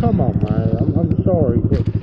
come on, man. I'm, I'm sorry, but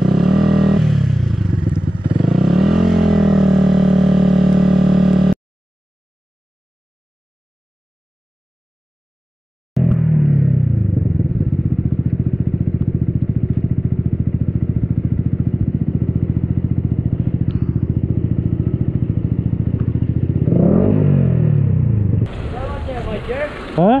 Huh?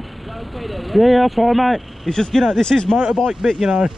Yeah, yeah, that's fine, mate. It's just, you know, this is motorbike bit, you know.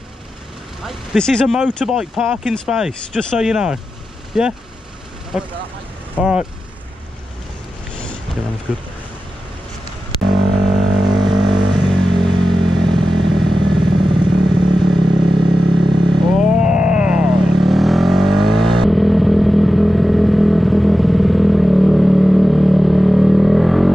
This is a motorbike parking space, just so you know. Yeah? Okay. Alright. Yeah, that was good.